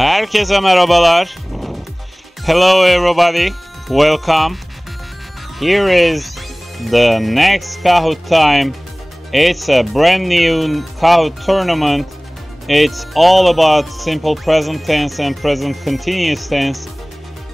Herkese merhabalar. Hello everybody. Welcome. Here is the next Kahoot time. It's a brand new Kahoot tournament. It's all about simple present tense and present continuous tense.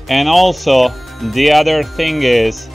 And also the other thing is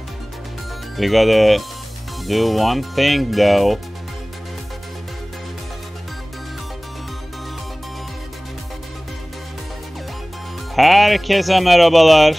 we gotta do one thing though. Herkese merhabalar.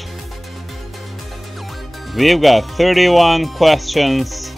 We've got 31 questions.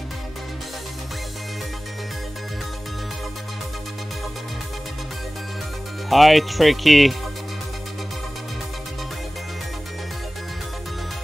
Hi Tricky.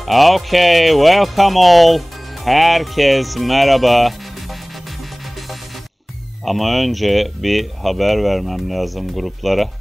Okay, welcome all. Herkes merhaba. Ama önce bir haber vermem lazım gruplara.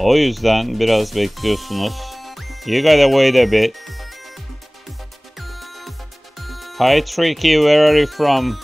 O yüzden biraz bekliyorsunuz. You gotta wait a bit. Hi Tricky, where are you from?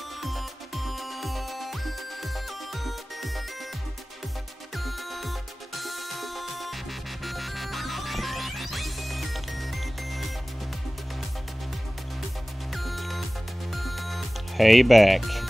Hey back.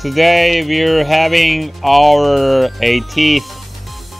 Today we're having our 18th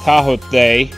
Kahoot day.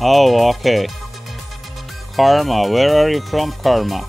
Oh, okay. Karma, where are you from, Karma?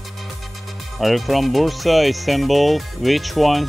Are you from Bursa, Istanbul? Which one?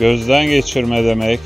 Gözden geçirme demek.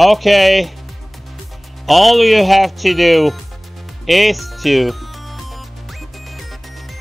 Okay. All you have to do is to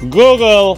Google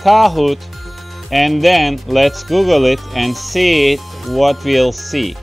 Kahoot and then let's Google it and see what we'll see.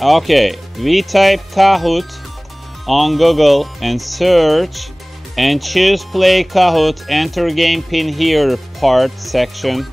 Okay, we type Kahoot on Google and search and choose play Kahoot, enter game pin here part section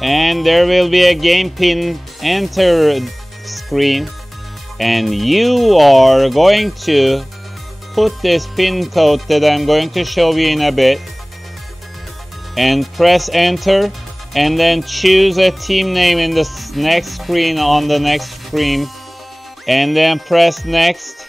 and there will be a game pin enter screen. And you are going to put this pin code that I'm going to show you in a bit. And press enter. And then choose a team name in the next screen on the next screen. And then press next.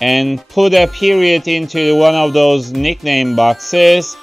And put a period into one of those nickname boxes.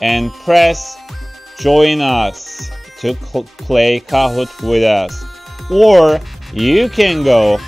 And press join us to play Kahoot with us. Or you can go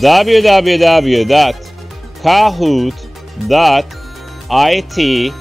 www.kahoot.it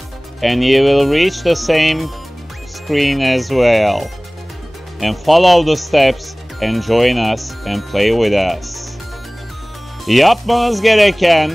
and you will reach the same screen as well. And follow the steps and join us and play with us. Yapmanız gereken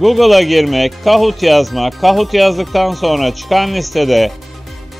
Google'a girmek, Kahoot yazmak, Kahoot yazdıktan sonra çıkan listede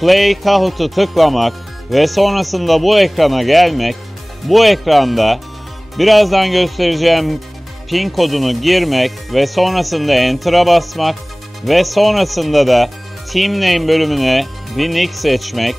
Play Kahoot'u tıklamak ve sonrasında bu ekrana gelmek, bu ekranda birazdan göstereceğim pin kodunu girmek ve sonrasında Enter'a basmak ve sonrasında da Team Name bölümüne bir nick seçmek.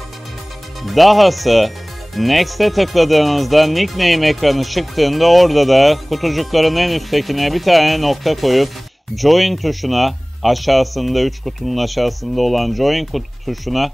Dahası Next'e tıkladığınızda nickname ekranı çıktığında orada da kutucukların en üsttekine bir tane nokta koyup Join tuşuna aşağısında 3 kutunun aşağısında olan Join tuşuna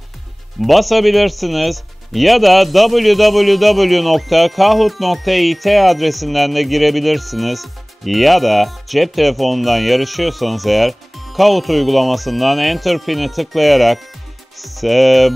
basabilirsiniz. Ya da www.kahoot.it adresinden de girebilirsiniz. Ya da cep telefonundan yarışıyorsanız eğer Kahoot uygulamasından Enter Pin'i tıklayarak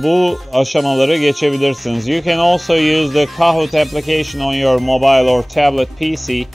bu aşamaları geçebilirsiniz. You can also use the Kahoot application on your mobile or tablet PC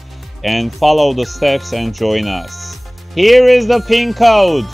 and follow the steps and join us. Here is the pin code.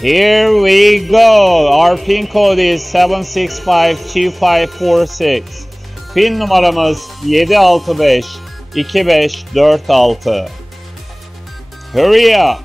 Here we go. Our pin code is 7652546. Pin numaramız 765 2546. Hurry up.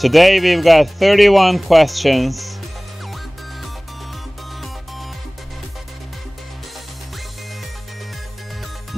Today we've got 31 questions.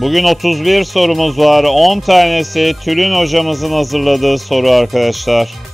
Bugün 31 sorumuz var. 10 tanesi Tülin hocamızın hazırladığı soru arkadaşlar.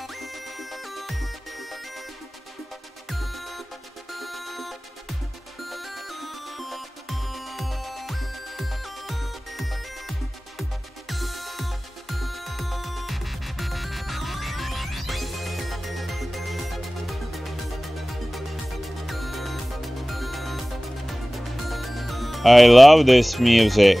Love this music.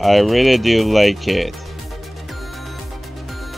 I really do like it.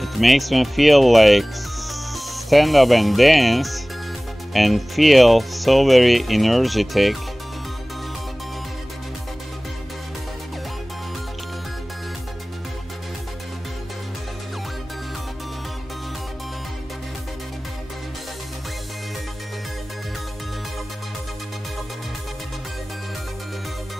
It makes me feel like stand up and dance and feel so very energetic.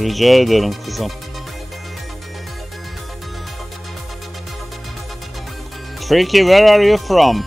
Rica ederim kızım. Tricky, where are you from?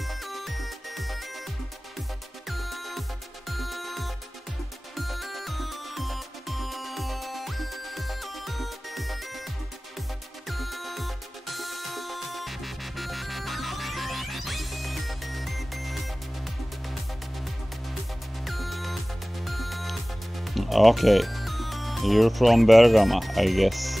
From Bergamo, I guess.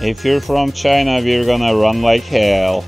If you're from China, we're gonna run like hell.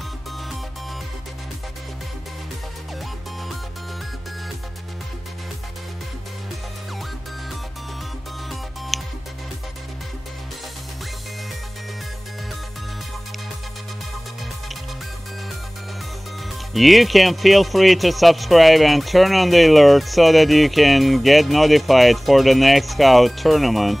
You can feel free to subscribe and turn on the alert so that you can get notified for the next Kahoot tournament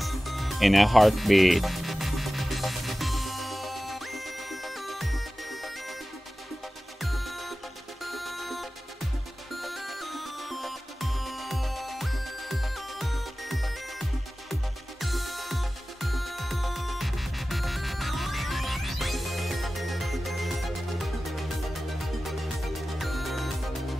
in a heartbeat.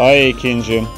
Hay ikincim.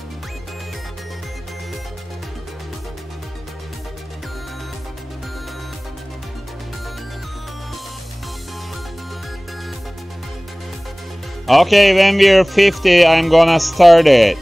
Okay, when we're 50, I'm gonna start it.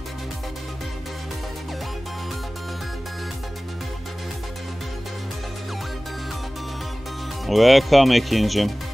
Welcome ikincim.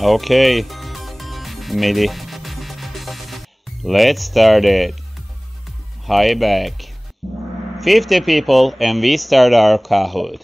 Okay. Melih. Let's start it. Hi back. 50 people and we start our Kahoot.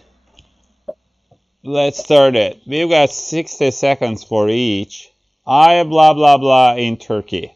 Let's start it. We've got 60 seconds for each. I blah blah blah in Turkey.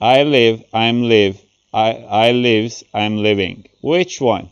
I live, I'm live. I, I lives, I'm living. Which one?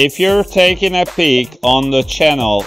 If you're taking a peek on the channel,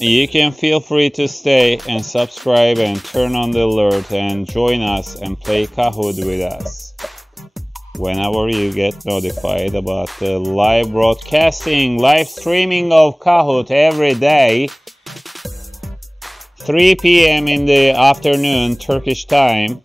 you can feel free to stay and subscribe and turn on the alert and join us and play Kahoot with us. Whenever you get notified about the live broadcasting, live streaming of Kahoot every day, 3 p.m. in the afternoon Turkish time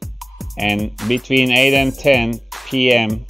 and between 8 and 10 p.m.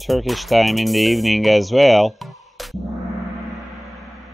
Turkish time in the evening as well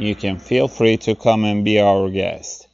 you can feel free to come and be our guest.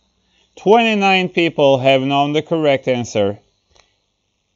29 people have known the correct answer.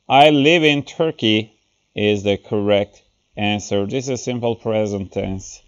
I live in Turkey is the correct answer. This is simple present tense.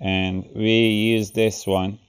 And we use this one.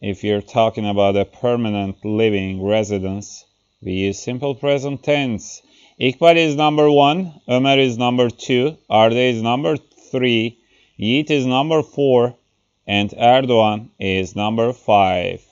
If you're talking about a permanent living residence, we use simple present tense. Iqbal is number one, Ömer is number two, Arda is number three, Yiğit is number four, and Erdogan is number 5.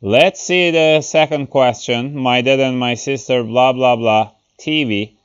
Let's see the second question. My dad and my sister blah blah blah TV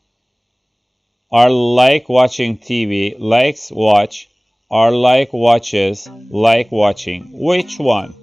are like watching TV, likes watch, are like watches, like watching. Which one?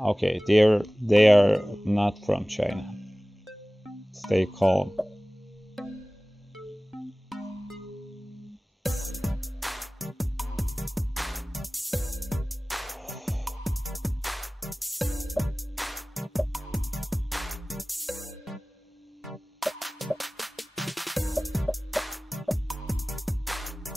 Okay, they're they are not from China. Stay calm.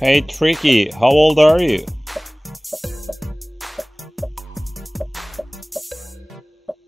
Hey Tricky, how old are you?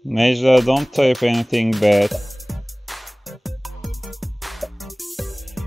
Nejla, don't type anything bad.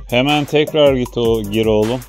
Hemen tekrar git o gir oğlum.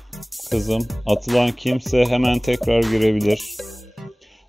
Kızım. Atılan kimse hemen tekrar girebilir.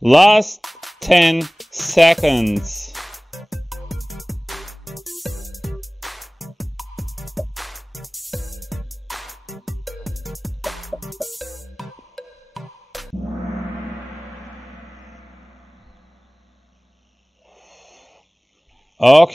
Last 10 seconds.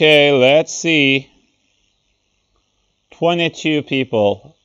Okay, let's see. 22 people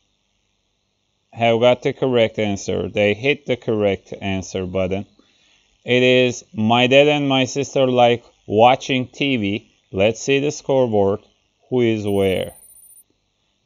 have got the correct answer. They hit the correct answer button. It is my dad and my sister like watching TV. Let's see the scoreboard. Who is where?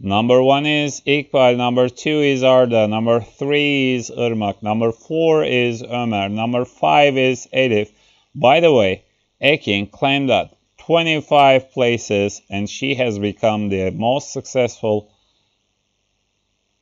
Number one is Iqbal. Number two is Arda. Number three is Irmak. Number four is Ömer. Number five is Elif. By the way, Ekin claimed that 25 places and she has become the most successful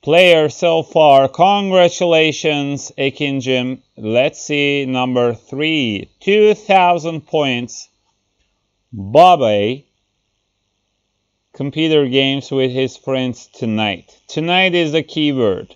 player so far. Congratulations, Ekinjim. Let's see number three, 2,000 points. Bobby, computer games with his friends tonight. Tonight is the keyword.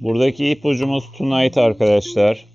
Buradaki ipucumuz tonight arkadaşlar.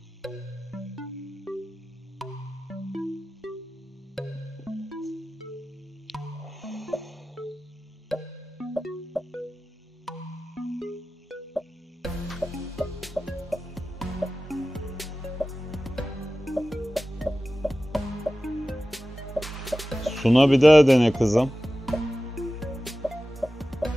Suna bir daha dene kızım.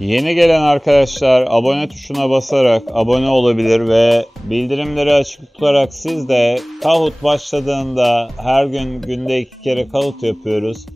Yeni gelen arkadaşlar abone tuşuna basarak abone olabilir ve bildirimleri açık tutarak siz de Kahoot başladığında her gün günde iki kere Kahoot yapıyoruz.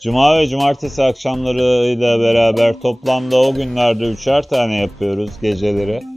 Cuma ve cumartesi akşamlarıyla beraber toplamda o günlerde üçer tane yapıyoruz geceleri.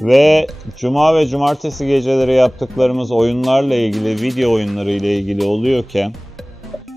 Ve cuma ve cumartesi geceleri yaptıklarımız oyunlarla ilgili, video oyunları ile ilgili oluyorken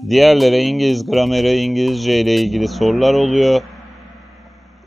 diğerlere İngiliz grameri, İngilizce ile ilgili sorular oluyor.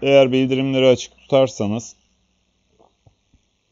Eğer bildirimleri açık tutarsanız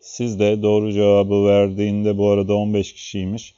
siz de doğru cevabı verdiğinde bu arada 15 kişiymiş.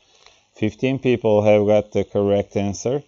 15 people have got the correct answer.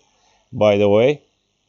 By the way,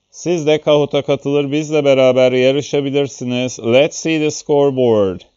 siz de Kahoot'a katılır bizle beraber yarışabilirsiniz. Let's see the scoreboard.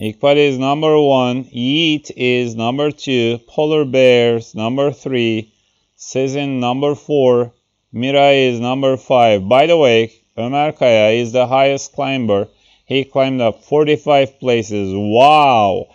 İkbal is number one, Yeet is number two, Polar Bears number three, Sezin number four, Mirai is number five. By the way, Ömer Kaya is the highest climber. He climbed up 45 places. Wow!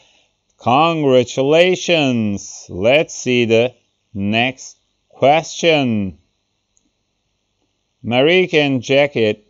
Congratulations! Let's see the next question. Marik and Jacket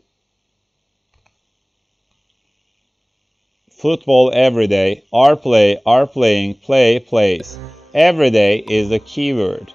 football every day. Are play, are playing, play, plays. Every day is the keyword.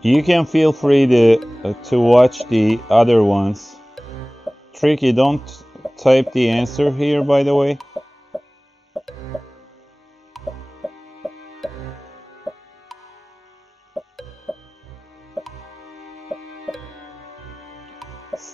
You can feel free to, uh, to watch the other ones. Tricky, don't type the answer here, by the way.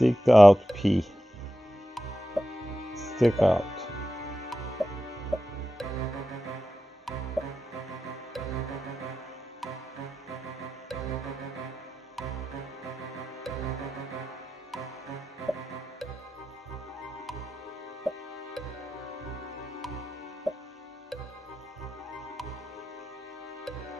Stick out P. Stick out.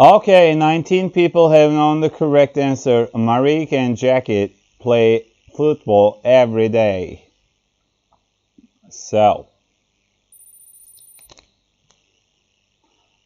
Okay, 19 people have known the correct answer. Marik and Jacket play football every day. So.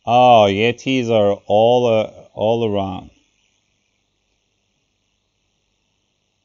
Oh, Yetis are all, uh, all around.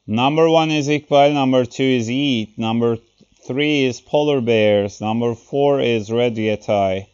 Number one is Iqbal, number two is Eat, number three is Polar Bears, number four is Red Yeti,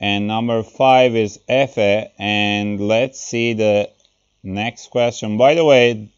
and number five is Efe. And let's see the next question. By the way,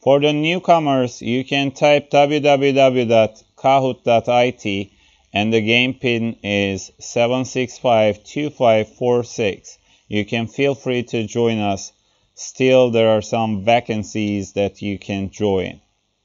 for the newcomers, you can type www.kahoot.it and the game pin is 7652546. You can feel free to join us. Still, there are some vacancies that you can join.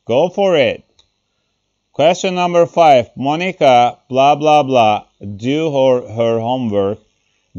Go for it. Question number five. Monica, blah, blah, blah, do her, her homework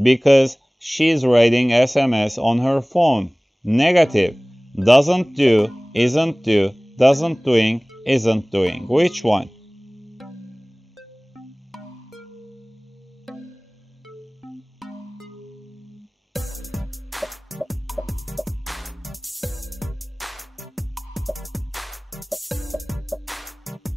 because she's writing SMS on her phone. Negative. Doesn't do, isn't do, doesn't doing, isn't doing. Which one?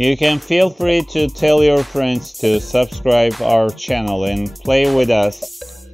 You can feel free to tell your friends to subscribe our channel and play with us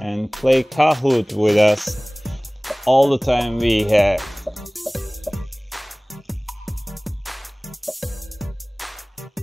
and play Kahoot with us all the time we have.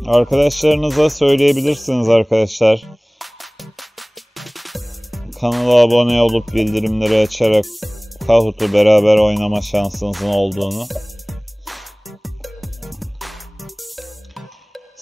Arkadaşlarınıza söyleyebilirsiniz arkadaşlar. Kanala abone olup bildirimleri açarak Kahoot'u beraber oynama şansınızın olduğunu.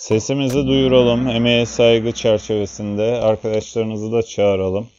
Sesimizi duyuralım. Emeğe saygı çerçevesinde arkadaşlarınızı da çağıralım.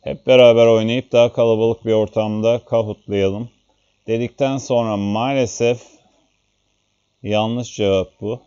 Hep beraber oynayıp daha kalabalık bir ortamda kahutlayalım. Dedikten sonra maalesef yanlış cevap bu.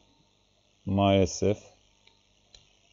Maalesef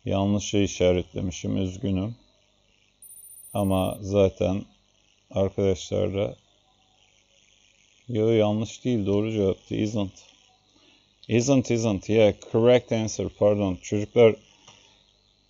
yanlışı işaretlemişim. Üzgünüm. Ama zaten arkadaşlar da Yo yanlış değil doğru cevaptı. Isn't. Isn't isn't. Yeah correct answer. Pardon. Çocuklar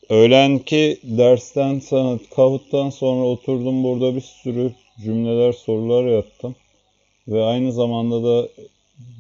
öğlenki dersten sonra kavuttan sonra oturdum burada bir sürü cümleler sorular yaptım. Ve aynı zamanda da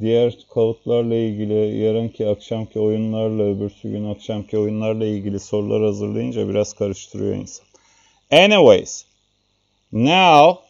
diğer kalıplarla ilgili yarınki akşamki oyunlarla öbürsü gün akşamki oyunlarla ilgili sorular hazırlayınca biraz karıştırıyor insan. Anyways, now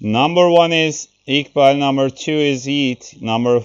number one is Iqbal, number two is Yiğit, number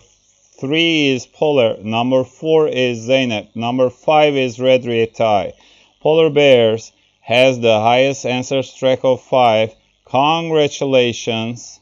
three is Polar, number four is Zeynep, number five is Red Rietai. Polar Bears has the highest answer track of five. Congratulations.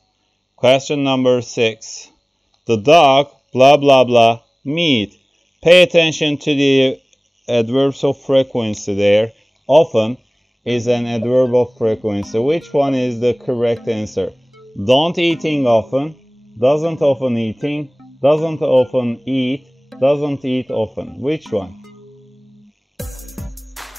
Question number six. The dog, blah blah blah, meat. Pay attention to the adverbs of frequency there. Often is an adverb of frequency. Which one is the correct answer? Don't eating often, doesn't often eating, doesn't often eat, doesn't eat often. Which one?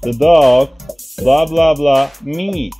The dog, blah blah blah, meat.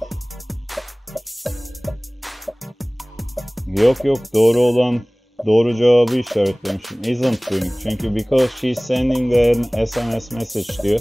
Yok yok doğru olan doğru cevabı işaretlemişim. Isn't doing. Çünkü because she's sending an SMS message diyor.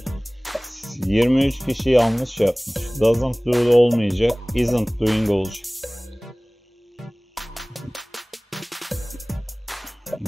23 kişi yanlış yapmış. Doesn't do olmayacak. Isn't doing olacak.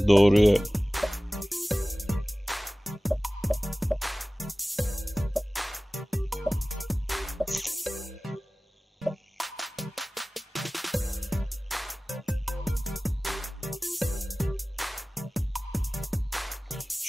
Doğruyu.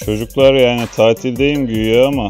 Çocuklar yani tatildeyim güya ama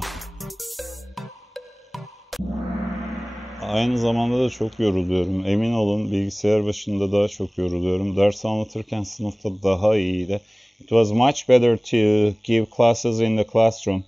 aynı zamanda da çok yoruluyorum. Emin olun bilgisayar başında daha çok yoruluyorum. Ders anlatırken sınıfta daha iyiydi. It was much better to give classes in the classroom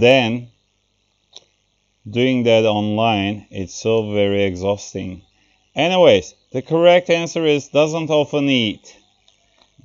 than doing that online. It's so very exhausting. Anyways, the correct answer is doesn't often eat.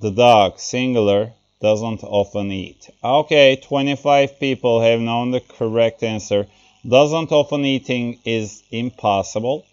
The dog, singular, doesn't often eat. Okay, 25 people have known the correct answer. Doesn't often eating is impossible.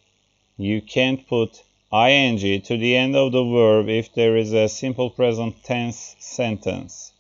You can't put ing to the end of the verb if there is a simple present tense sentence.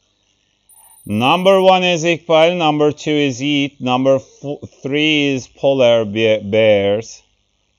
Number one is Iqbal, number two is eat, number three is polar bears,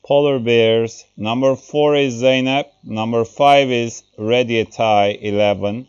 polar bears, number four is Zainab, number five is Rediatai 11,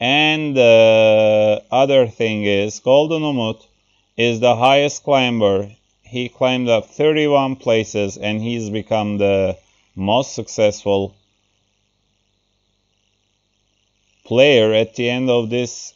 and the other thing is Golden Umut is the highest climber. He climbed up 31 places and he's become the most successful player at the end of this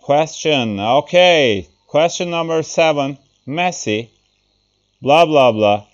question. Okay, question number seven. Messi, blah blah blah,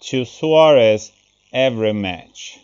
to Suarez every match.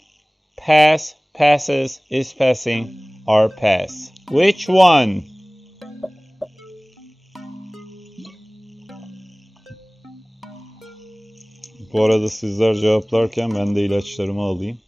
Pass, passes, is passing, or pass. Which one? Bu arada sizler cevaplarken ben de ilaçlarımı alayım.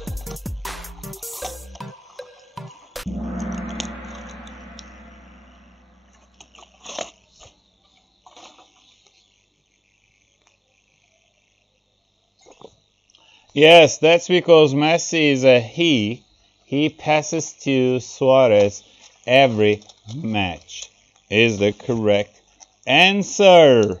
Yes, that's because Messi is a he. He passes to Suarez every match. Is the correct answer.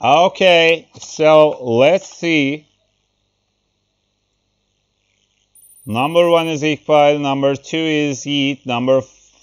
Okay, so let's see. Number one is Iqbal, number two is Yeet, number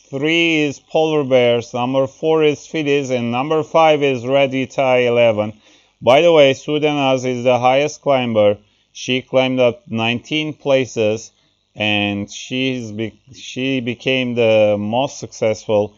three is Polar Bears, number four is Phillies, and number five is Ready Tie 11. By the way, Sudanaz is the highest climber she climbed up 19 places and she's be she became the most successful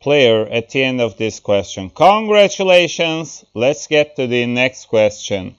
player at the end of this question. Congratulations! Let's get to the next question.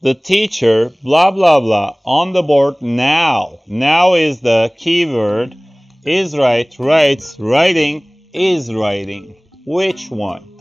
the teacher, blah, blah, blah, on the board now. Now is the keyword. Is right, writes, writing, is writing. Which one?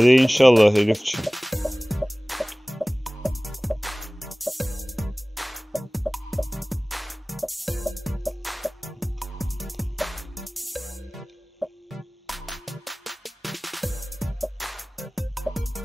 Hadi inşallah herifçim.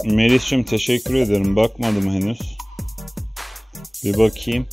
Melis'cim teşekkür ederim. Bakmadım henüz. Bir bakayım.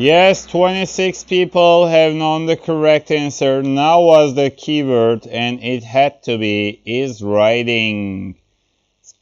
Yes, 26 people have known the correct answer. Now was the keyword and it had to be is writing.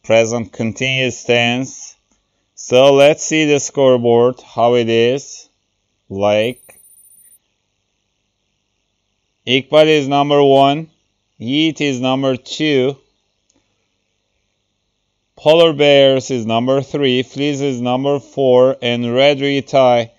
Present continuous tense. So let's see the scoreboard, how it is. Like. Iqbal is number one. Yeet is number two. Polar Bears is number three. Fleas is number four. And Red Retie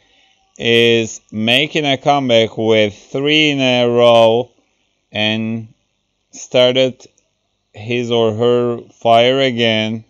is making a comeback with three in a row and started his or her fire again.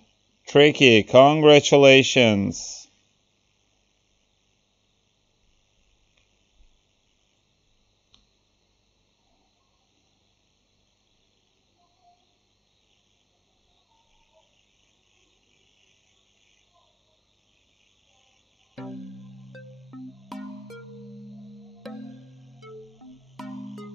Tricky, congratulations.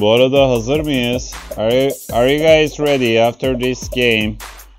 Bu arada hazır mıyız? Are you, are you guys ready after this game?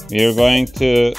We are going to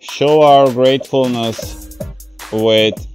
show our gratefulness with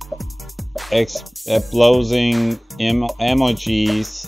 exploding emo emojis.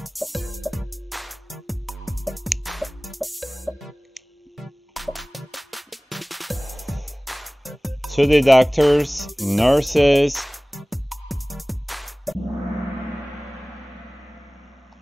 To the doctors, nurses,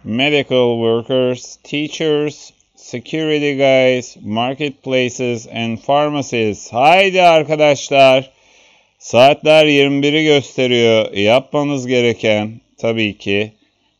medical workers, teachers, security guys, marketplaces and pharmacies. Haydi arkadaşlar. Saatler 21'i gösteriyor. Yapmanız gereken tabii ki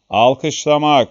alkışlamak.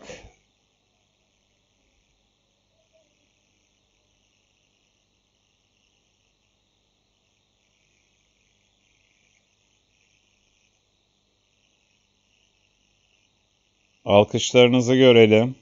Alkışlarınızı görelim.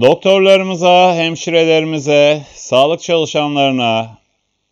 Doktorlarımıza, hemşirelerimize, sağlık çalışanlarına,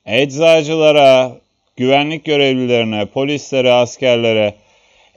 eczacılara, güvenlik görevlilerine, polislere, askerlere,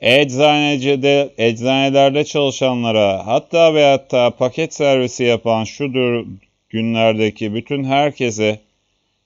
eczanecide, eczanelerde çalışanlara, hatta ve hatta paket servisi yapan şudur günlerdeki bütün herkese,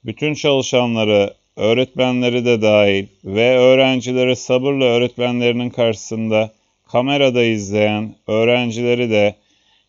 bütün çalışanları, öğretmenleri de dahil ve öğrencileri sabırla öğretmenlerinin karşısında kamerada izleyen öğrencileri de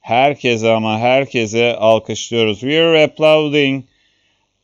herkese ama herkese alkışlıyoruz. We are applauding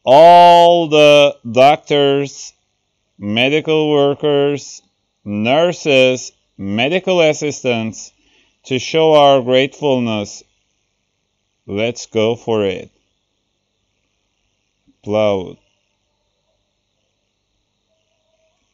all the doctors, medical workers, nurses, medical assistants to show our gratefulness. Let's go for it. Applaud.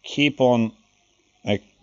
Keep on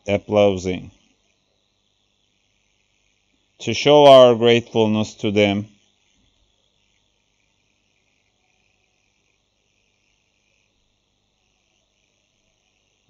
applauding. To show our gratefulness to them.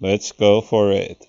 Let's go for it.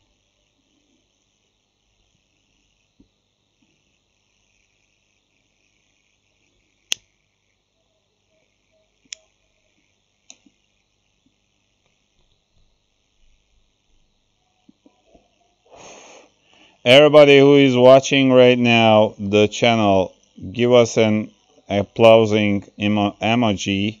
Everybody who is watching right now the channel, give us an applauding emo emoji.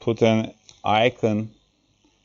Put an icon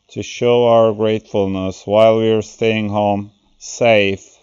to show our gratefulness while we are staying home safe.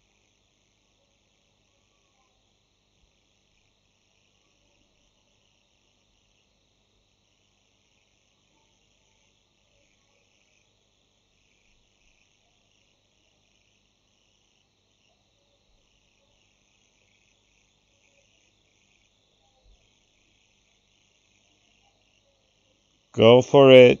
Go for it.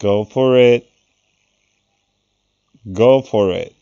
Go for it. Go for it.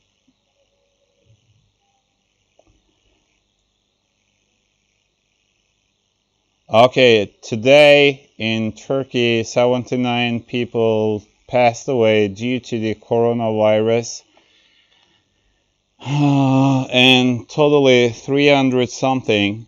Okay, today in Turkey, 79 people passed away due to the coronavirus. and totally 300 something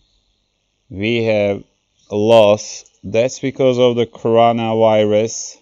we have lost that's because of the coronavirus.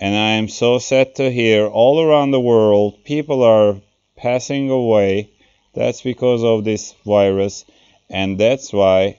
And I am so sad to hear all around the world people are passing away. That's because of this virus. And that's why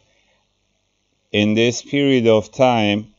in this period of time,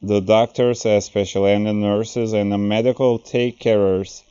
the doctors especially and the nurses and the medical take carers,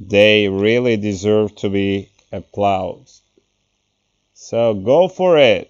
they really deserve to be applauded. So go for it.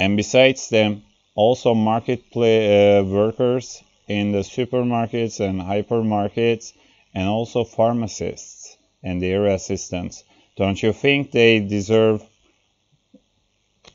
And besides them, also marketplace uh, workers in the supermarkets and hypermarkets, and also pharmacists and their assistants. Don't you think they deserve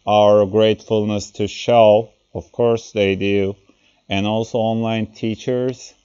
our gratefulness to show? Of course they do. And also online teachers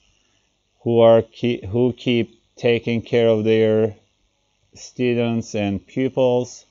who are who keep taking care of their students and pupils.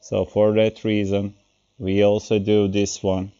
So for that reason, we also do this one.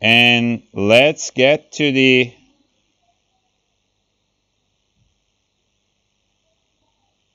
And let's get to the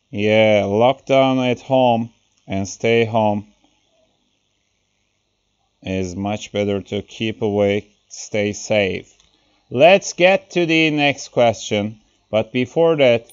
yeah lockdown at home and stay home is much better to keep awake stay safe. Let's get to the next question. But before that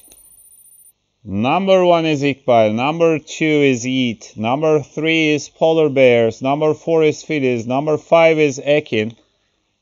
Number one is Iqbal. Number two is Eat. Number three is Polar Bears. Number four is Filiz. Number five is Ekin.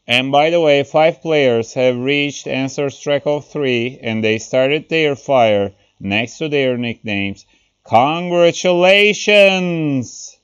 And by the way, five players have reached answer track of three and they started their fire next to their nicknames. Congratulations!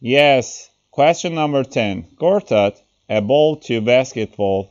Yes, question number 10. Gortat, a ball to basketball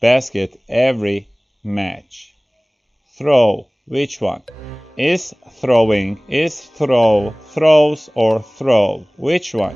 basket every match. Throw. Which one? Is throwing, is throw, throws or throw? Which one?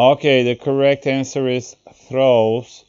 Okay, the correct answer is throws.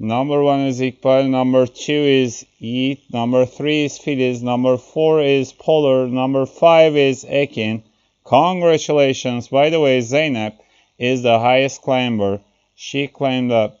Number one is Iqbal. Number two is Eat. Number three is Filiz. Number four is Polar. Number five is Ekin. Congratulations. By the way, Zainab is the highest climber. She climbed up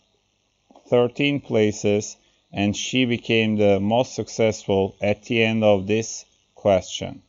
13 places and she became the most successful at the end of this question.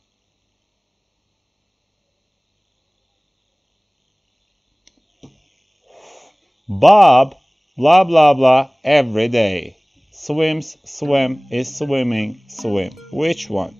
Bob, blah blah blah, every day. Swims, swim is swimming, swim. Which one?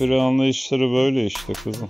Espri anlayışları böyle işte kızım.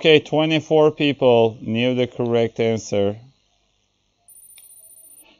Okay, 24 people knew the correct answer.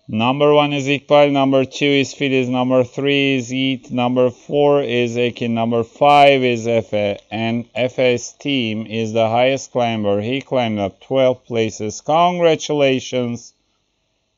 Number one is Iqbal, number two is Filiz, number three is Eat, number four is Ekin, number five is Efe, and Efe's team is the highest climber. He climbed up 12 places. Congratulations!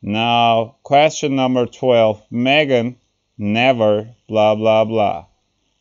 Now, question number 12. Megan never blah blah blah.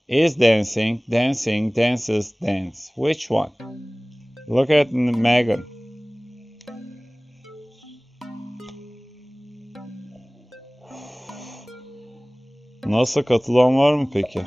Is dancing, dancing, dances, dance. Which one? Look at Megan. Nasıl katılan var mı peki?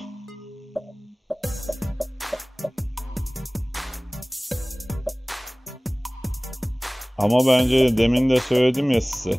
Ama bence demin de söyledim ya size.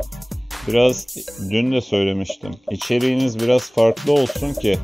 Biraz dün de söylemiştim. İçeriğiniz biraz farklı olsun ki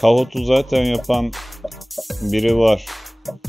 Kahoot'u zaten yapan biri var.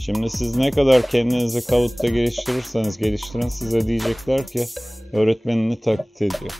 Şimdi siz ne kadar kendinizi Kahoot'ta geliştirirseniz geliştirin size diyecekler ki öğretmenini taklit ediyor.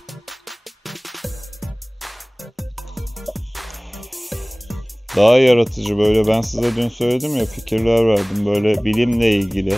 Daha yaratıcı böyle ben size dün söyledim ya fikirler verdim böyle bilimle ilgili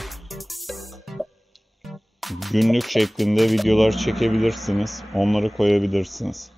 günlük şeklinde videolar çekebilirsiniz. Onları koyabilirsiniz.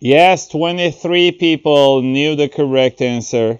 Yes, 23 people knew the correct answer.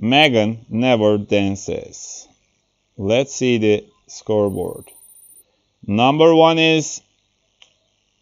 Megan never dances. Let's see the scoreboard. Number one is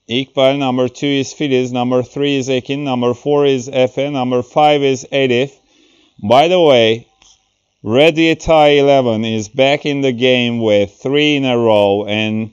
Iqbal. Number two is Filiz. Number three is Ekin. Number four is Efe. Number five is Elif. By the way, Redieta 11 is back in the game with three in a row and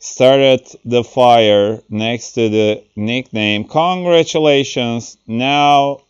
started the fire next to the nickname. Congratulations. Now,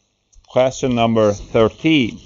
question number 13.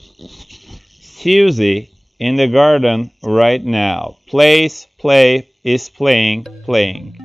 Susie in the garden right now. Plays, play, is playing, playing.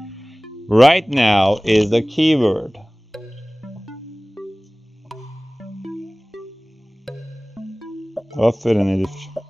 Right now is the keyword. Aferin Elif'ciğim.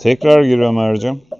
Tekrar gir Ömer'cim.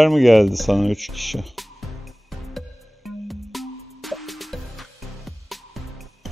İngilizler mi geldi sana üç kişi?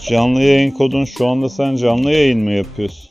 Canlı yayın kodun şu anda sen canlı yayın mı yapıyorsun?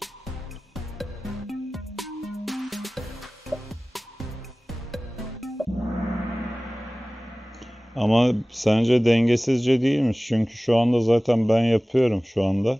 Ama sence dengesizce değil mi? Çünkü şu anda zaten ben yapıyorum şu anda.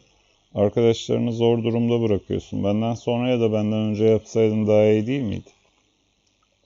Arkadaşlarını zor durumda bırakıyorsun. Benden sonra ya da benden önce yapsaydın daha iyi değil miydi?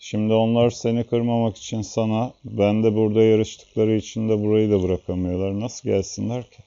Şimdi onlar seni kırmamak için sana, ben de burada yarıştıkları için de burayı da bırakamıyorlar. Nasıl gelsinler ki?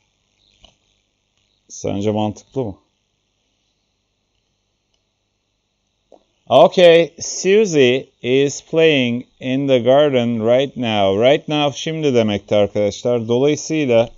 Sence mantıklı mı? Okay, Susie is playing in the garden right now. Right now şimdi demekti arkadaşlar. Dolayısıyla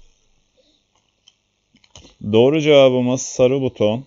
doğru cevabımız sarı buton.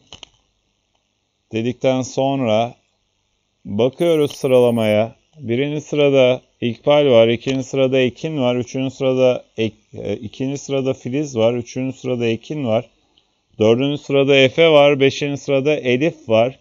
Dedikten sonra Bakıyoruz sıralamaya. Birinci sırada İkbal var, ikinci sırada Ekin var, üçüncü sırada ek, e, ikinci sırada Filiz var, üçüncü sırada Ekin var, dördüncü sırada Efe var, beşinci sırada Elif var.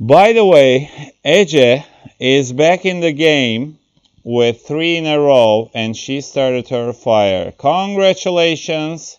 By the way, Ece is back in the game with three in a row and she started her fire. Congratulations!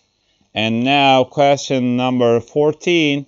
And now question number 14.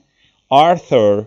Arthur,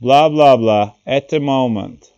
blah blah blah, at the moment.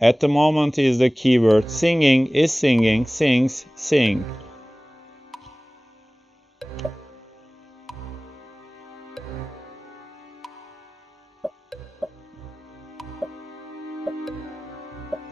At the moment is the keyword. Singing is singing, sings, sing.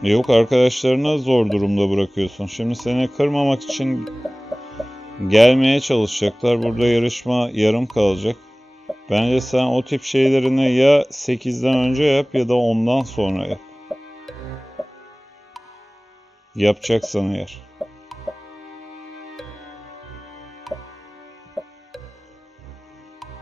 Yok arkadaşlarına zor durumda bırakıyorsun. Şimdi seni kırmamak için gelmeye çalışacaklar. Burada yarışma yarım kalacak. Bence sen o tip şeylerini ya 8'den önce yap ya da ondan sonra yap. Yapacaksan eğer.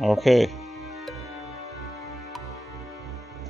Okay.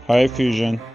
Hi Fusion.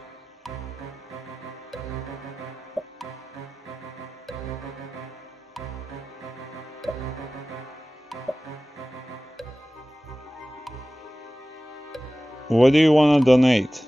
What do you want to donate?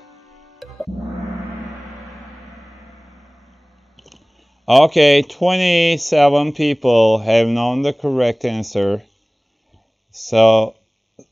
Okay, 27 people have known the correct answer. So,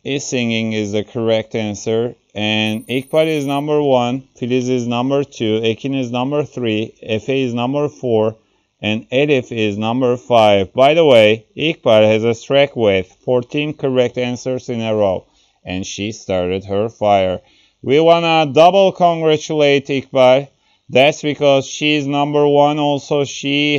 is singing is the correct answer. And Iqbal is number one, Filiz is number two, Ekin is number three, Efe is number four, and Elif is number five. By the way, Iqbal has a streak with 14 correct answers in a row and she started her fire. We wanna double congratulate Iqbal. That's because she's number one. Also, she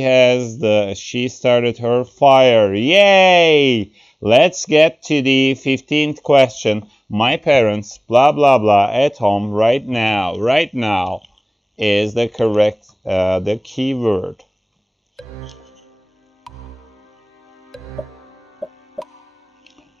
has the she started her fire. Yay! Let's get to the 15th question. My parents, blah blah blah, at home right now, right now, is the correct uh, the keyword.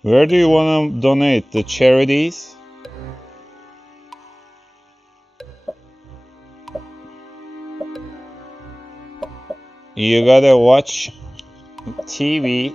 Where do you want to donate? The charities? You gotta watch TV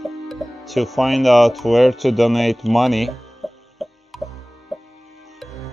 to find out where to donate money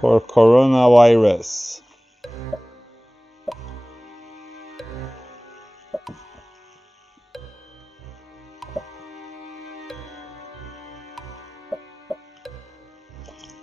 for coronavirus.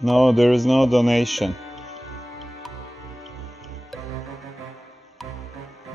No, there is no donation.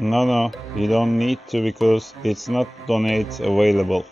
No, no, you don't need to because it's not donate available.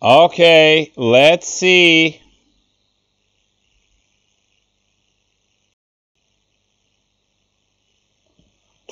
Okay, let's see.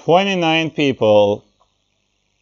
Twenty-nine people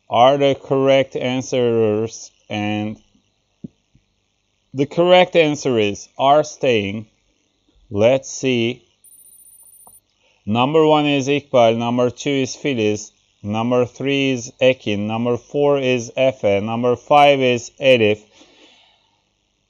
are the correct answers and the correct answer is are staying. Let's see. Number one is Iqbal, number two is Filiz, number three is Ekin, number four is Efe, number five is Elif,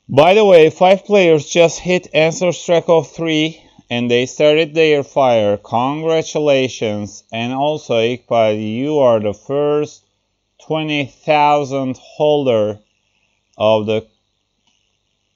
by the way, five players just hit answer strike of three and they started their fire. Congratulations. And also, Iqbal, you are the first 20,000 holder of the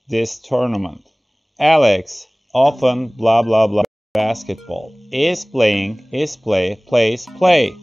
this tournament. Alex, often blah blah blah basketball, is playing, is play, plays, play.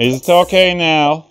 Is it okay now?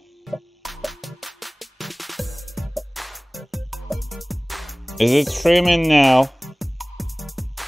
Is it streaming now?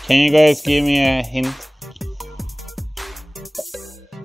Can you guys give me a hint?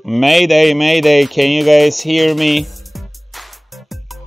Mayday, Mayday, can you guys hear me?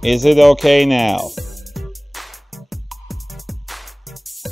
Is it okay now?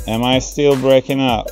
Am I still breaking up?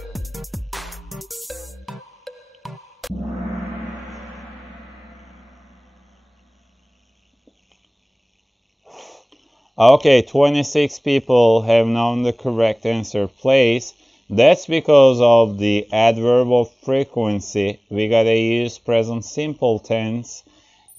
Okay, 26 people have known the correct answer. Place. That's because of the adverb of frequency. We gotta use present simple tense.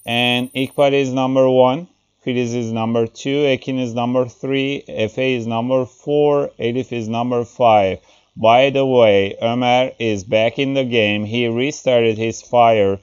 And Iqbal is number one. Filiz is number two. Ekin is number three. Efe is number four. Elif is number five. By the way, Ömer is back in the game. He restarted his fire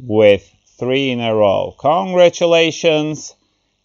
with three in a row. Congratulations!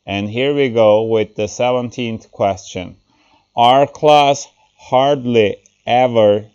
And here we go with the 17th question. Our class hardly ever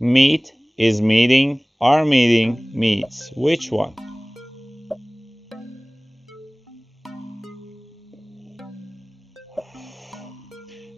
meet is meeting. Our meeting meets. Which one?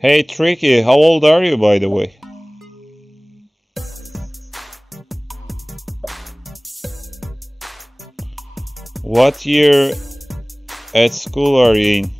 Hey Tricky, how old are you by the way? What year at school are you in?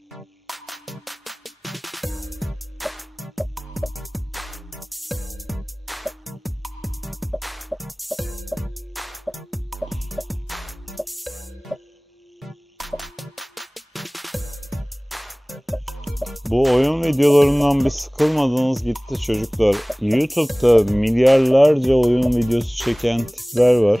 Bu oyun videolarından bir sıkılmadınız gitti çocuklar. YouTube'da milyarlarca oyun videosu çeken tipler var.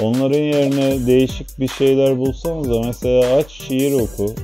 Onların yerine değişik bir şeyler bulsanız da mesela aç şiir oku.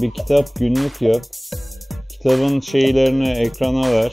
Bir kitap günlük yap. Kitabın şeylerini ekrana ver.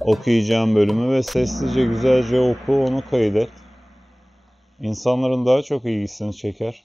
Okuyacağım bölümü ve sessizce güzelce oku onu kaydet. İnsanların daha çok ilgisini çeker.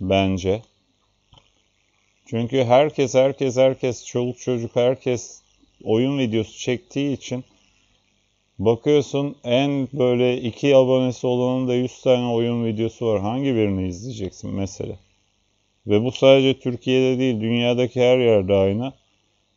Bence. Çünkü herkes herkes herkes çoluk çocuk herkes oyun videosu çektiği için bakıyorsun en böyle iki abonesi olanın da 100 tane oyun videosu var. Hangi birini izleyeceksin mesela? Ve bu sadece Türkiye'de değil dünyadaki her yerde aynı.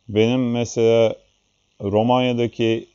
Benim mesela Romanya'daki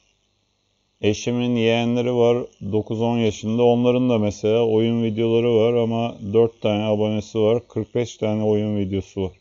eşimin yeğenleri var 9-10 yaşında. Onların da mesela oyun videoları var ama 4 tane abonesi var. 45 tane oyun videosu var.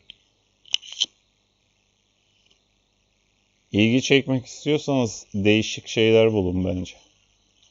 İlgi çekmek istiyorsanız değişik şeyler bulun bence.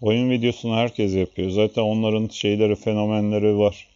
Oyun videosunu herkes yapıyor. Zaten onların şeyleri, fenomenleri var.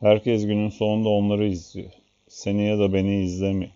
Herkes günün sonunda onları izliyor. Seni ya da beni izlemiyor.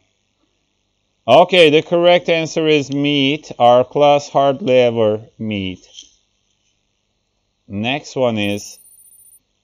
Okay, the correct answer is meet. Our class hardly ever meet. Next one is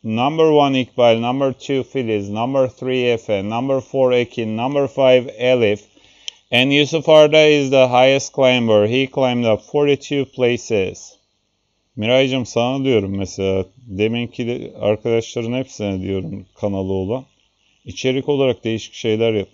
number one Iqbal, number two Filiz, number three Efe, number four Ekin, number five Elif, And Yusuf Arda is the highest climber. He climbed up 42 places. Miraycığım sana diyorum mesela. Deminki arkadaşların hepsine diyorum kanalı olan. İçerik olarak değişik şeyler yap.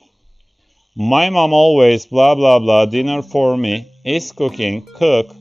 My mom always blah blah blah dinner for me is cooking, cook,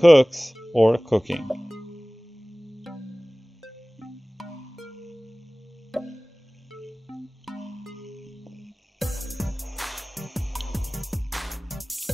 cooks or cooking.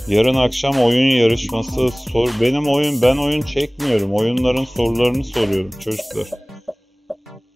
Yarın akşam oyun yarışması sor. Benim oyun ben oyun çekmiyorum. Oyunların sorularını soruyorum çocuklar.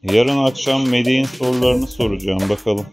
Yarın akşam Medi'nin sorularını soracağım bakalım.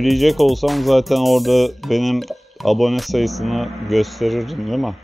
Söyleyecek olsam zaten orada benim abone sayısını gösterirdim değil mi?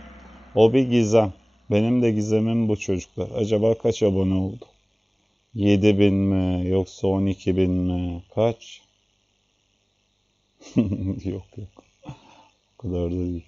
O bir gizem. Benim de gizemim bu çocuklar. Acaba kaç abone oldu? 7 bin mi yoksa 12 bin mi? Kaç? yok yok. O kadar da değil.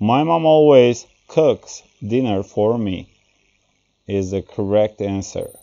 My mom always cooks dinner for me is the correct answer.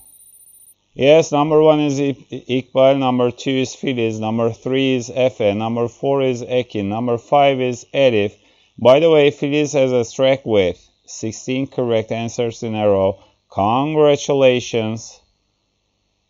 Yes, number one is Iqbal, number two is Filiz, number three is Efe, number four is Ekin, number five is Elif. By the way, Filiz has a track with 16 correct answers in a row. Congratulations.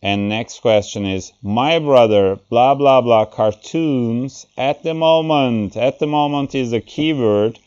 And next question is my brother, blah blah blah, cartoons at the moment. At the moment is the keyword.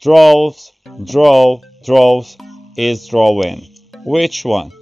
Draws, draw, draws is drawing. Which one?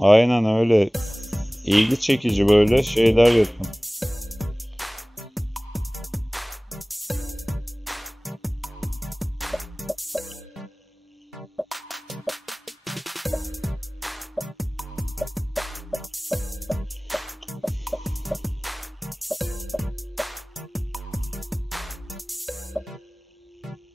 Aynen öyle. İlgi çekici böyle şeyler yapın.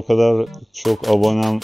O kadar çok abonem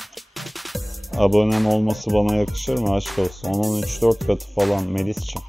abonem olması bana yakışır mı? Aşk olsun. Onun 3-4 katı falan Melis'ciğim.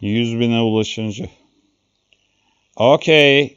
Yüz bine ulaşınca. Okay.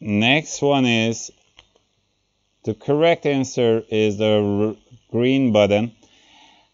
Next one is the correct answer is the green button.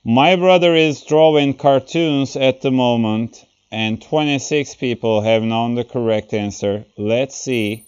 My brother is drawing cartoons at the moment, and 26 people have known the correct answer. Let's see.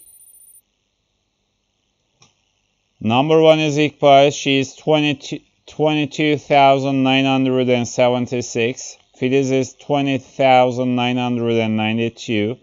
Number one is Iqbal. She's 22,976. Filiz is 20,992.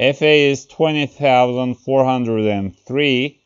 Efe is 20,403.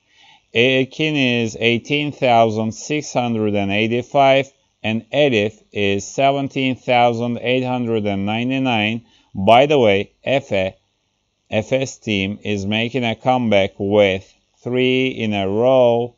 Ekin is 18,685 and Elif is 17,899. By the way, Efe, team is making a comeback with three in a row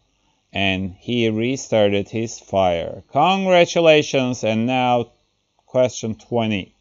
and he restarted his fire. Congratulations and now question 20.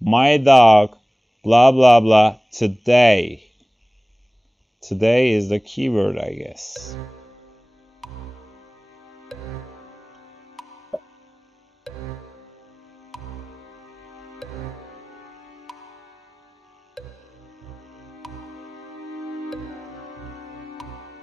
My dog, blah blah blah, today. Today is the keyword, I guess.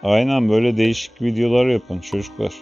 Aynen böyle değişik videolar yapın çocuklar.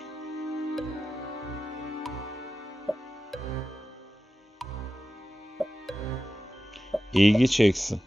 İlgi çeksin.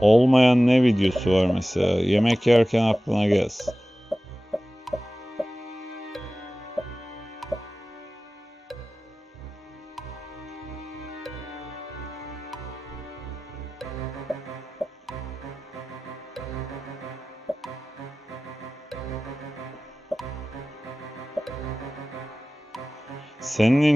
Olmayan ne videosu var mesela? Yemek yerken aklına gelsin.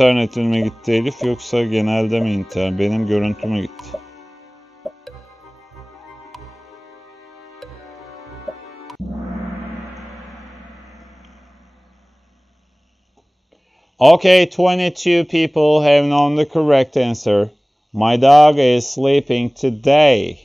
Mi gitti Elif yoksa genelde mi internet? Benim görüntüme gitti. Okay, 22 people have known the correct answer. My dog is sleeping today.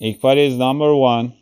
İkbal is number one.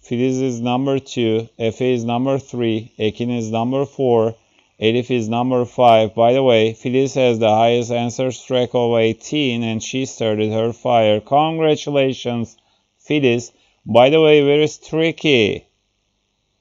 Filiz is number two. Efe is number three. Ekin is number four. Elif is number five. By the way, Filiz has the highest answer streak of 18 and she started her fire. Congratulations, Filiz. By the way, very tricky.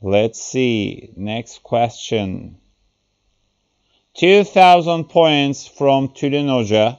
Let's see. Next question. 2000 points from Tülin Hoca.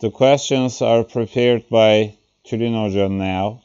The questions are prepared by Tülin Hoca now.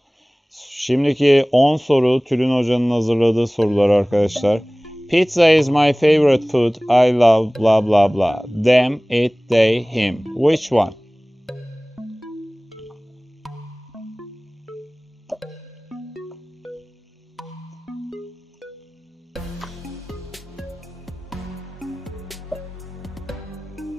Şimdiki 10 soru Tülin Hoca'nın hazırladığı sorular arkadaşlar. Pizza is my favorite food. I love blah blah blah. Them, it, they, him. Which one?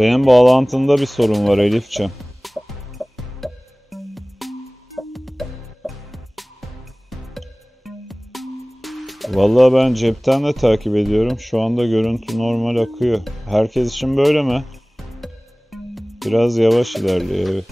Senin bağlantında bir sorun var Elif'ciğim. Vallahi ben cepten de takip ediyorum. Şu anda görüntü normal akıyor. Herkes için böyle mi? Biraz yavaş ilerliyor evet.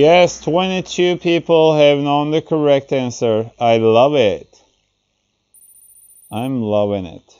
Yes, 22 people have known the correct answer. I love it. I'm loving it.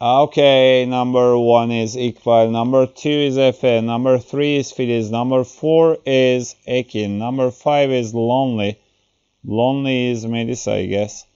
Okay, number one is Iqbal, number two is Efe, number three is Filiz, number four is Ekin, number five is Lonely. Lonely is Melissa, I guess.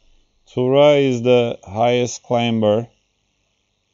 Tura is the highest climber.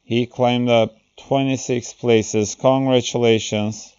He climbed up 26 places. Congratulations.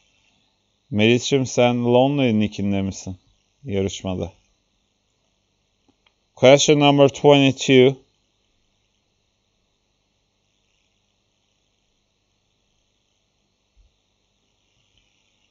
Melis'cim sen Lonely nickinde misin? Yarışmada. Question number 22.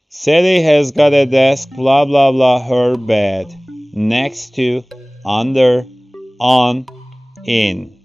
Sally has got a desk, blah blah blah, her bed. Next to, under, on, in.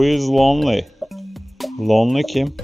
Who is lonely? Lonely kim?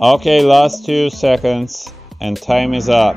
Okay, last two seconds and time is up.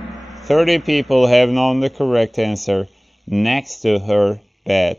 30 people have known the correct answer next to her bed.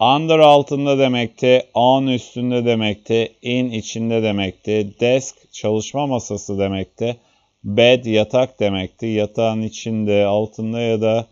Under altında demekti, on üstünde demekti, in içinde demekti, desk çalışma masası demekti, bed yatak demekti. Yatağın içinde, altında ya da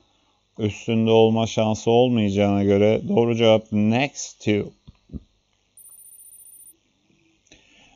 üstünde olma şansı olmayacağına göre doğru cevap next to.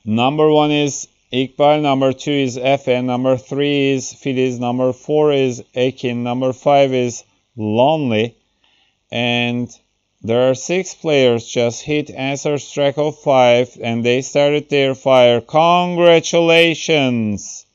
Number one is Iqbal, number two is FN, number three is Filiz, number four is Ekin, number five is Lonely, and there are six players just hit answer strike of five, and they started their fire. Congratulations!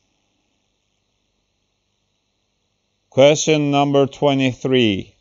Question number 23.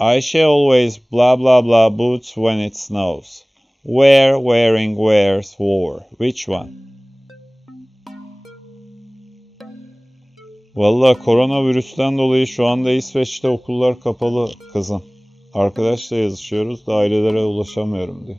Ayşe always blah blah blah boots when it snows. Wear, wearing, wears, wore. Which one? Valla koronavirüsten dolayı şu anda İsveç'te okullar kapalı kızım. Arkadaşla yazışıyoruz da ailelere ulaşamıyorum diye.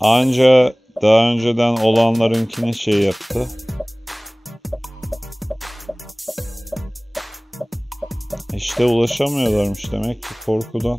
Anca daha önceden olanlarınkini şey yaptı. İşte ulaşamıyorlarmış demek ki korkudan.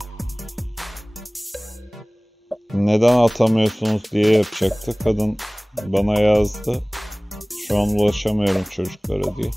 Neden atamıyorsunuz diye yapacaktı. Kadın bana yazdı. Şu an ulaşamıyorum çocuklara diye.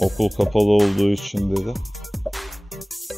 Okul kapalı olduğu için dedi.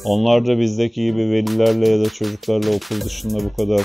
Onlar da bizdeki gibi velilerle ya da çocuklarla okul dışında bu kadar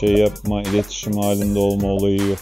şey yapma, iletişim halinde olma olayı yok.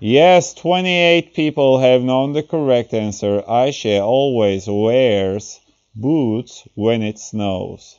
Yes, 28 people have known the correct answer. Aisha always wears boots when it snows.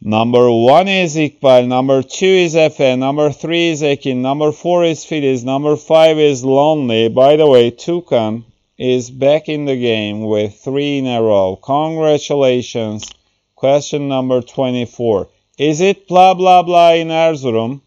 Number one is Iqbal, number two is Efe, number three is Ekin, number four is Filiz, number five is Lonely. By the way, Tukan is back in the game with three in a row. Congratulations. Question number 24. Is it blah blah blah in Erzurum?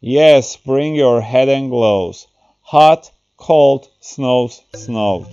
Yes, bring your head and gloves. Hot, cold, snows, snowed.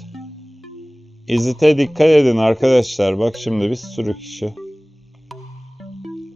İzite dikkat edin arkadaşlar. Bak şimdi bir sürü kişi.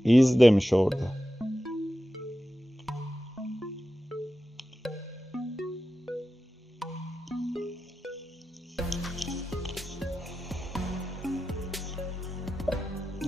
İz demiş orada.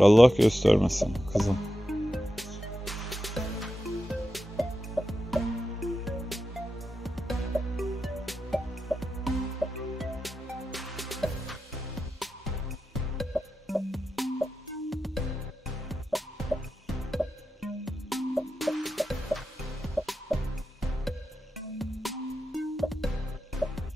Allah göstermesin kızım.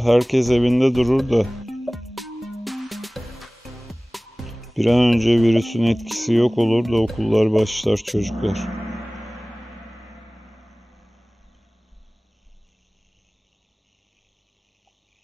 Herkes evinde durur da Bir an önce virüsün etkisi yok olur da okullar başlar çocuklar.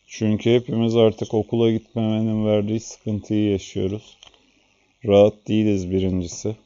Çünkü hepimiz artık okula gitmemenin verdiği sıkıntıyı yaşıyoruz. Rahat değiliz birincisi.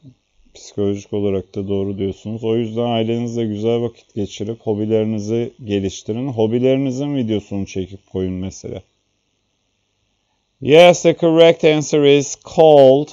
Psikolojik olarak da doğru diyorsunuz. O yüzden ailenizle güzel vakit geçirip hobilerinizi geliştirin. Hobilerinizin videosunu çekip koyun mesela. Yes, the correct answer is cold.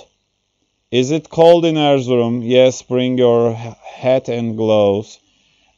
Is it cold in Erzurum? Yes, bring your hat and gloves.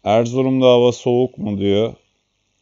Erzurum'da hava soğuk mu diyor.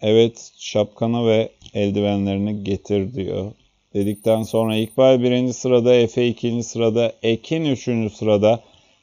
Evet, şapkanı ve eldivenlerini getir diyor. Dedikten sonra İkbal birinci sırada, Efe ikinci sırada, Ekin üçüncü sırada,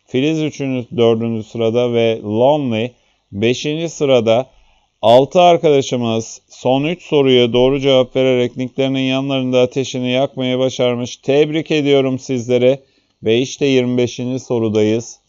Filiz üçüncü, dördüncü sırada ve Lonely beşinci sırada. Altı arkadaşımız son üç soruya doğru cevap vererek nicklerinin yanlarında ateşini yakmayı başarmış. Tebrik ediyorum sizleri. Ve işte 25. sorudayız.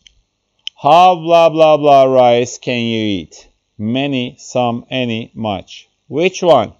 How blah blah blah rice can you eat? Many, some, any, much. Which one?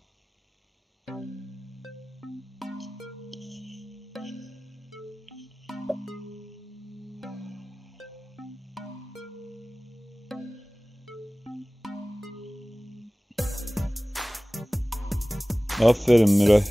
Aferin Miray.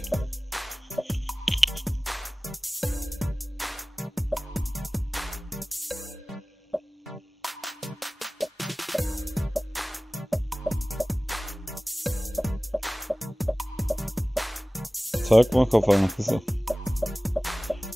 Takma kafana kızım.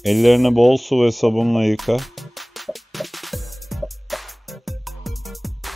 Ellerini bol su ve sabunla yıka.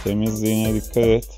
Temizliğine dikkat et.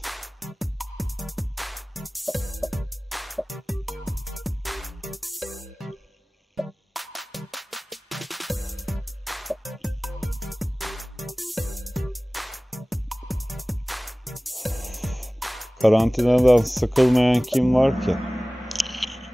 Karantinadan sıkılmayan kim var ki?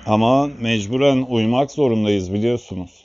Ama mecburen uymak zorundayız biliyorsunuz.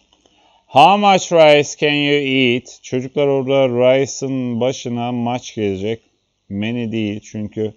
How much rice can you eat? Çocuklar orada rice'ın başına much gelecek. Many değil çünkü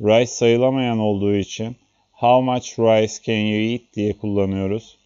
rice sayılamayan olduğu için how much rice can you eat diye kullanıyoruz.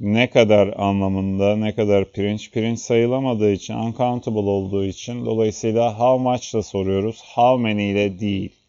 Ne kadar anlamında, ne kadar pirinç. Pirinç sayılamadığı için, uncountable olduğu için dolayısıyla how much da soruyoruz. How many ile değil.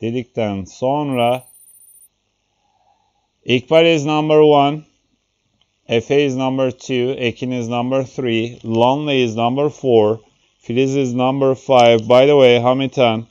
Dedikten sonra Iqbal is number one. Efe is number two. Ekin is number three. Lonely is number four. Filiz is number five. By the way, Hamitan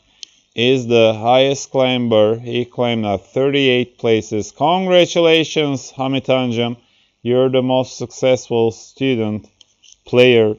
is the highest climber. He climbed at 38 places. Congratulations, Hamitancım. You're the most successful student player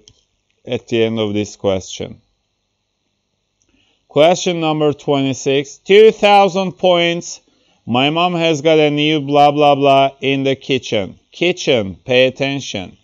at the end of this question. Question number 26. 2,000 points. My mom has got a new blah blah blah in the kitchen. Kitchen, pay attention.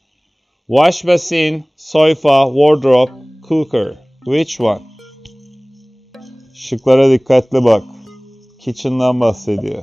Wash basin, sofa, wardrobe, cooker. Which one? Şıklara dikkatli bak. Kitchen'dan bahsediyor.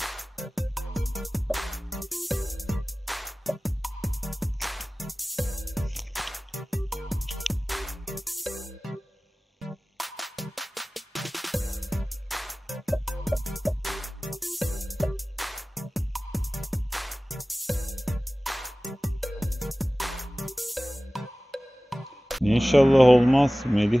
İnşallah olmaz Melih.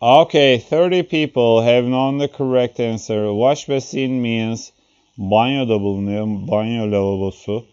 Okay, 30 people have known the correct answer. Wash basin means banyoda bulunuyor, banyo lavabosu.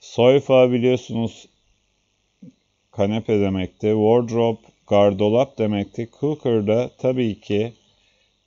Sofa biliyorsunuz kanepe demekti. Wardrobe, gardolap demekti. Cooker da tabii ki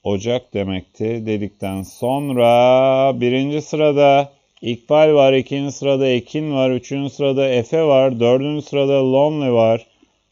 ocak demekti dedikten sonra birinci sırada İkbal var, ikinci sırada Ekin var, üçüncü sırada Efe var, dördüncü sırada Lonely var.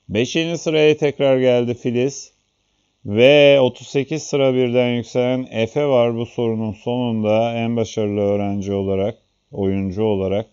Beşinci sıraya tekrar geldi Filiz. Ve 38 sıra birden yükselen Efe var bu sorunun sonunda en başarılı öğrenci olarak, oyuncu olarak.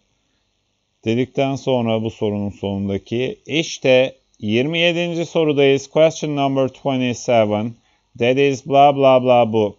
Dedikten sonra bu sorunun sonundaki işte 27. sorudayız. Question number 27. That is blah blah blah book.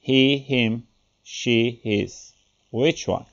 He, him, she, his. Which one?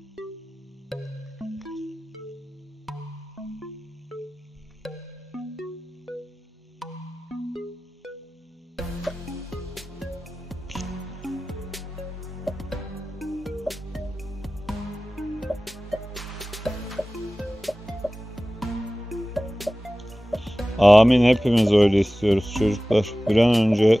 Amin hepimiz öyle istiyoruz çocuklar. Bir an önce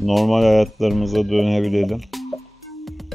normal hayatlarımıza dönebilelim.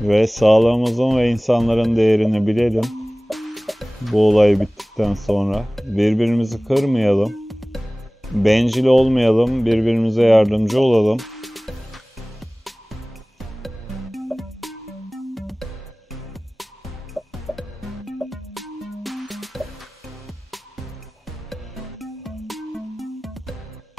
Ve sağlığımızın ve insanların değerini bilelim. Bu olay bittikten sonra. Birbirimizi kırmayalım. Bencil olmayalım. Birbirimize yardımcı olalım.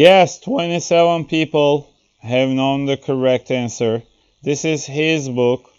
Yes, 27 people have known the correct answer. This is his book,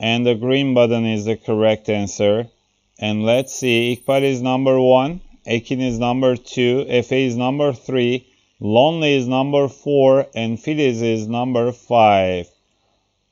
and the green button is the correct answer. And let's see, Iqbal is number one, Ekin is number two, Efe is number three, Lonely is number four, and Filiz is number five.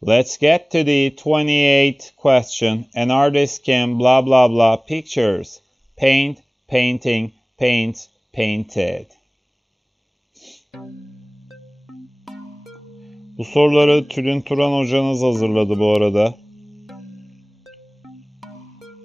Let's get to the 28th question. An artist can blah blah blah pictures. Paint, painting, paints, painted. Bu soruları Tülin Turan hocanız hazırladı bu arada.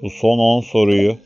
Bu son 10 soruyu.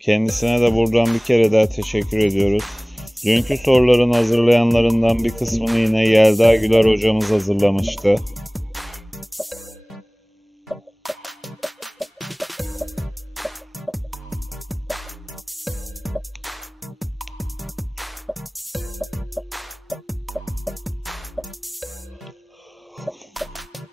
Kendisine de buradan bir kere daha teşekkür ediyoruz. Dünkü soruların hazırlayanlarından bir kısmını yine Yelda Güler hocamız hazırlamıştı.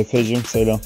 Efe'cim selam.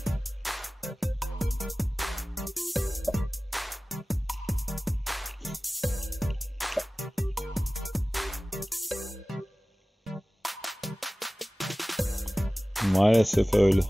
Maalesef öyle.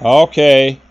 Okay.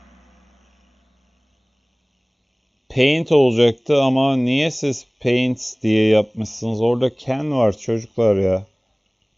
Paint olacaktı ama niye siz Paint diye yapmışsınız? Orada can var çocuklar ya.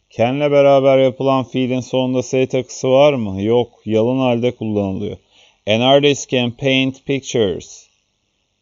Can'le beraber yapılan fiilin sonunda S takısı var mı? Yok. Yalın halde kullanılıyor. An artist can paint pictures.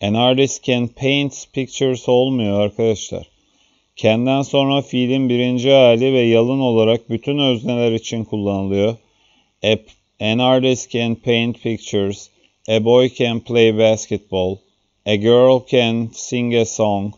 An artist can paint pictures olmuyor arkadaşlar. Kendinden sonra fiilin birinci hali ve yalın olarak bütün özneler için kullanılıyor. An artist can paint pictures. A boy can play basketball. A girl can sing a song.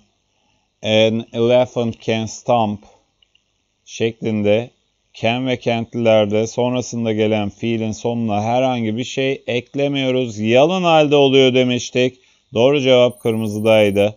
An elephant can stomp şeklinde can ve kentlilerde sonrasında gelen fiilin sonuna herhangi bir şey eklemiyoruz. Yalın halde oluyor demiştik. Doğru cevap kırmızıdaydı.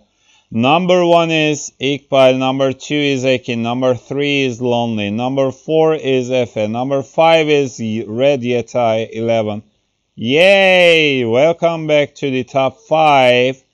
Number one is Iqbal. Number two is Ekin. Number three is Lonely. Number four is Efe. Number five is Red Yetay 11. Yay! Welcome back to the top five.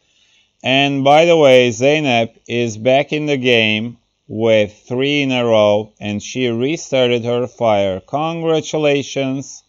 And by the way, Zeynep is back in the game with three in a row and she restarted her fire. Congratulations.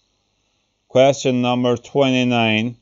Question number 29.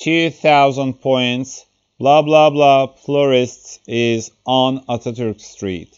2000 points. Blah blah blah florists is on Atatürk Street.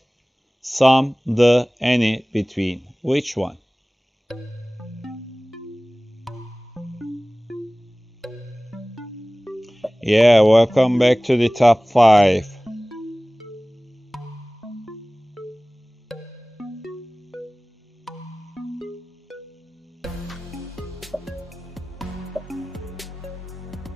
Some, the, any, between. Which one? Yeah, welcome back to the top five.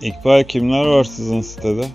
İkbal kimler var sizin sitede?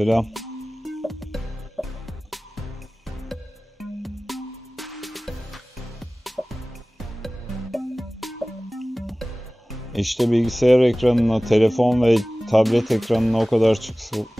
Selam. İşte bilgisayar ekranına, telefon ve tablet ekranına o kadar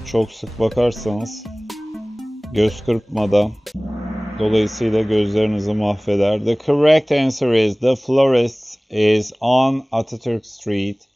çok sık bakarsanız göz kırpmadan dolayısıyla gözlerinizi mahveder. The correct answer is the florist is on Atatürk Street.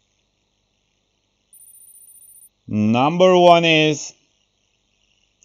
Number one is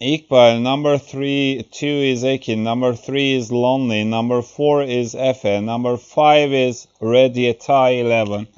Iqbal. Number three, two is Ekin. Number three is Lonely. Number four is Efe. Number five is Redieta 11.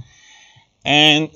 And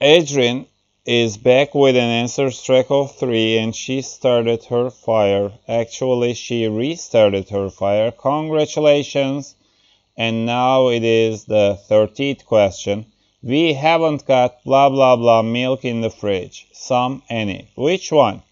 Adrian is back with an answer track of 3 and she started her fire. Actually, she restarted her fire. Congratulations. And now it is the 13th question. We haven't got blah blah blah milk in the fridge. Some, any. Which one?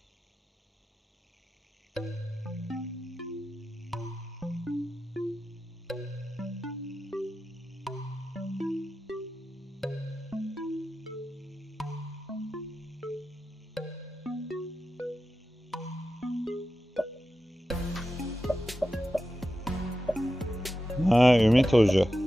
Ha Ümit Hoca.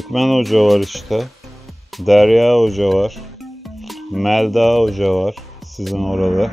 Gökmen Hoca var işte. Derya Hoca var. Melda Hoca var. Sizin orada.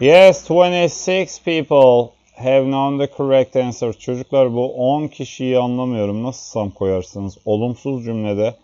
Yes, 26 people have known the correct answer. Çocuklar bu 10 kişiyi anlamıyorum. Nasıl sam koyarsınız? Olumsuz cümlede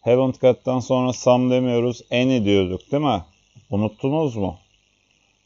haven't got'tan sonra some demiyoruz. Any diyorduk değil mi? Unuttunuz mu?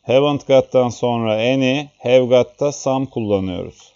Haven't got'tan sonra any, have got'ta some kullanıyoruz.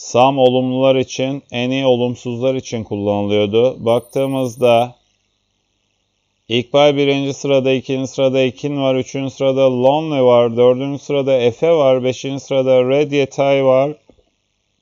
Some olumlular için, any olumsuzlar için kullanılıyordu. Baktığımızda İkbal birinci sırada, ikinci sırada Ekin var, üçüncü sırada Lonely var, dördüncü sırada Efe var, beşinci sırada Red Yetay var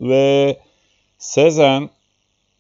ve Sezen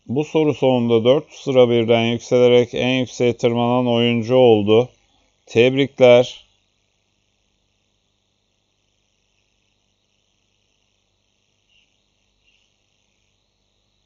bu soru sonunda dört sıra birden yükselerek en yükseğe tırmanan oyuncu oldu. Tebrikler.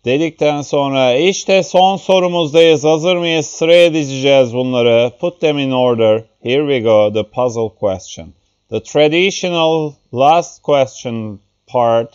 Dedikten sonra işte son sorumuzdayız. Hazır mıyız? Sıraya dizeceğiz bunları. Put them in order. Here we go. The puzzle question. The traditional last question part.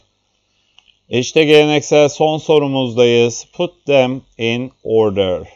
İşte geleneksel son sorumuzdayız. Put them in order.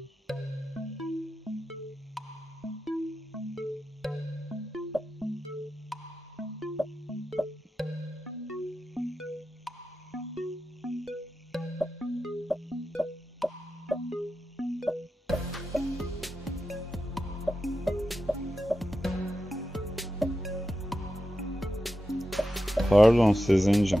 Pardon Sezen'cim.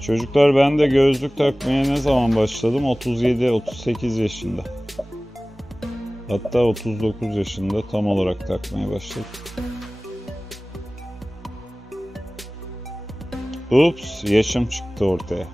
Çocuklar ben de gözlük takmaya ne zaman başladım? 37-38 yaşında. Hatta 39 yaşında tam olarak takmaya başladım. Ups, yaşım çıktı ortaya.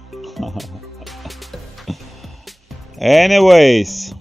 Anyways,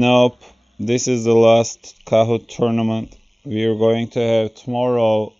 Nope, this is the last Kahoot tournament we are going to have tomorrow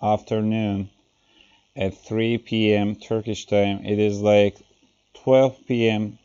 afternoon at 3 p.m. Turkish time. It is like 12 p.m.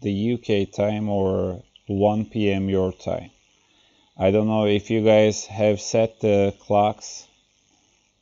the UK time or 1 p.m. your time. I don't know if you guys have set the clocks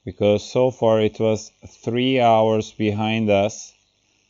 because so far it was three hours behind us.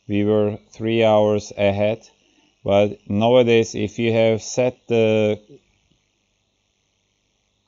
We were three hours ahead But nowadays, if you have set the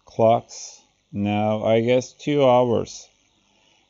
clocks now, I guess two hours.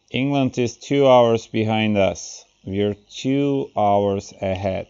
England is two hours behind us. We're two hours ahead.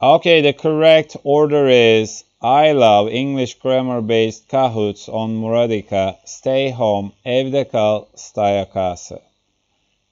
Okay, the correct order is I love English grammar based Kahoots on Muratica. Stay home, evde kal, stay akası.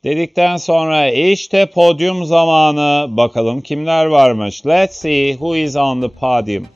Dedikten sonra işte podyum zamanı. Bakalım kimler varmış. Let's see who is on the podium.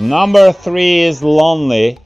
Number three is Lonely.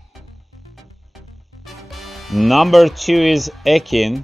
Number two is Ekin.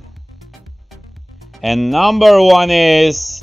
And number one is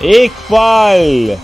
Iqbal.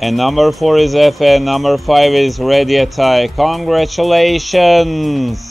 And number four is FN. Number five is Rediatay. Congratulations!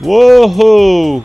Woohoo!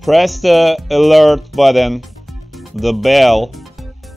Press the alert button, the bell,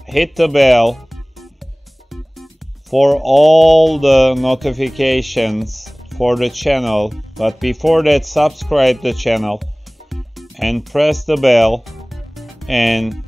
hit the bell for all the notifications for the channel but before that subscribe the channel and press the bell and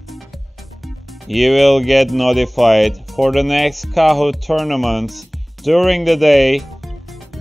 you will get notified for the next Kahoot tournaments during the day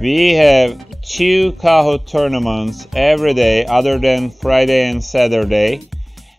we have two Kahoot tournaments every day other than Friday and Saturday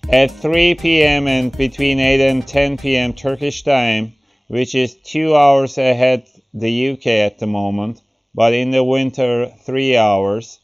at 3 p.m. and between 8 and 10 p.m. Turkish time, which is two hours ahead the UK at the moment, but in the winter three hours.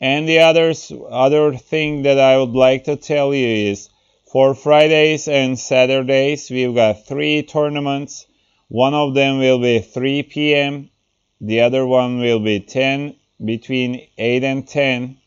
And the others, other thing that I would like to tell you is for Fridays and Saturdays we've got three tournaments. One of them will be 3 p.m. The other one will be 10 between 8 and 10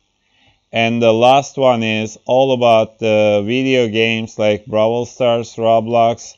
and the last one is all about the video games like Brawl Stars, Roblox,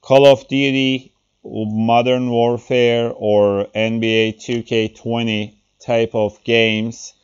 Call of Duty, Modern Warfare or NBA 2K20 type of games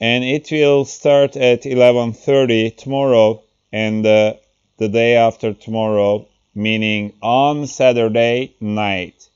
and it will start at 11:30 tomorrow and uh, the day after tomorrow meaning on Saturday night.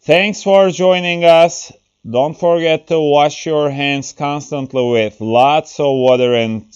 Thanks for joining us. Don't forget to wash your hands constantly with lots of water and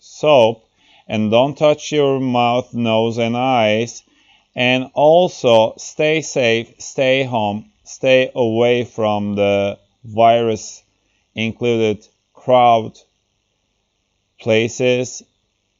soap. And don't touch your mouth, nose, and eyes. And also stay safe, stay home, stay away from the virus included crowd places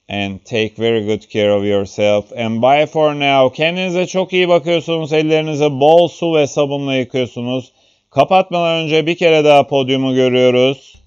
and take very good care of yourself. And bye for now. Kendinize çok iyi bakıyorsunuz. Ellerinizi bol su ve sabunla yıkıyorsunuz. Kapatmadan önce bir kere daha podyumu görüyoruz.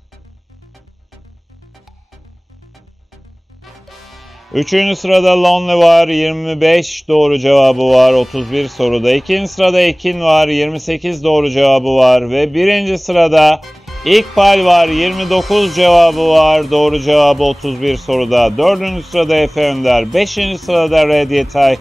Üçüncü sırada Lonely var. 25 doğru cevabı var 31 soruda. İkinci sırada Ekin var. 28 doğru cevabı var. Ve birinci sırada İkbal var. 29 cevabı var. Doğru cevabı 31 soruda. Dördüncü sırada Efe Önder. Beşinci sırada Red Yetay.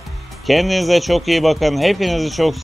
Kendinize çok iyi bakın. Hepinizi çok